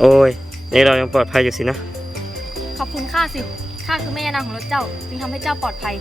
โอ้ย นี่เรายังปลอดภัยอยู่สินะ ขอบคุณข้าสิ ข้าคือแม่ยานางของรถเจ้า จึงทำให้เจ้าปลอดภัย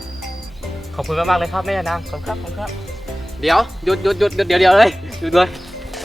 ขอบคุณมากๆเลยครับแม่นางขอบคุณครับขอบคุณครับ เดี๋ยวหยุดหยุดหยุดหยุดเดี๋ยวเดี๋ยวเลยหยุดเลย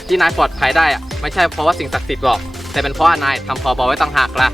ที่นายปลอดภัยได้อะไม่ใช่เพราะว่าสิ่งศักดิ์สิทธิ์หรอก แต่เป็นเพราะว่านายทำพรบไว้ต่างหากละ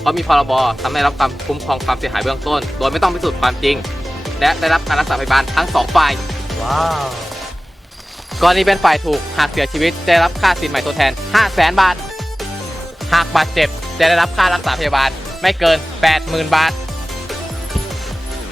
เพราะมีพรบทำให้รับความคุ้มครองความเสียหายเบื้องต้น โดยไม่ต้องพิสูจน์ความจริง และได้รับการรักษาพยาบาลทั้งสองฝ่าย ว้าวกรณีเป็นฝ่ายถูกหากเสียชีวิตจะได้รับค่าสินใหม่ทดแทน 5 0 0แสนบาท หากบาดเจ็บจะได้รับค่ารักษาพยาบาลไม่เกิน 80,000 บาท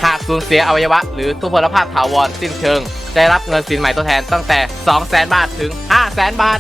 หากสูญเสียอวัยวะ หรือทุพพลภาพถาวรสิ้นเชิงจะได้รับเงินสินใหม่ทดแทนตั้งแต่ 2 0 0แสนบาทถึง 5 0 0แสนบาท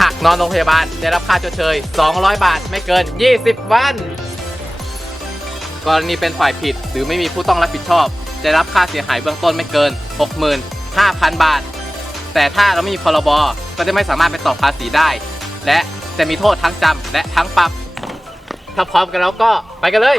หากนอนโรงพยาบาลจะได้รับค่าชดเชย 200 บาทไม่เกิน 20 วัน กรณีเป็นฝ่ายผิดหรือไม่มีผู้ต้องรับผิดชอบจะได้รับค่าเสียหายเบื้องต้นไม่เกิน 65,000 บาท แต่ถ้าเราไม่มีพรบก็จะไม่สามารถไปต่อภาษีได้ และจะมีโทษทั้งจำและทั้งปรับ ถ้าพร้อมกันแล้วก็ไปกันเลย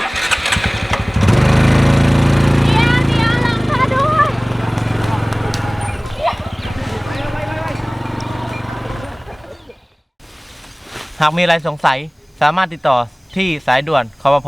หากมีอะไรสงสัยสามารถติดต่อที่สายด่วนคอปพ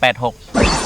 1186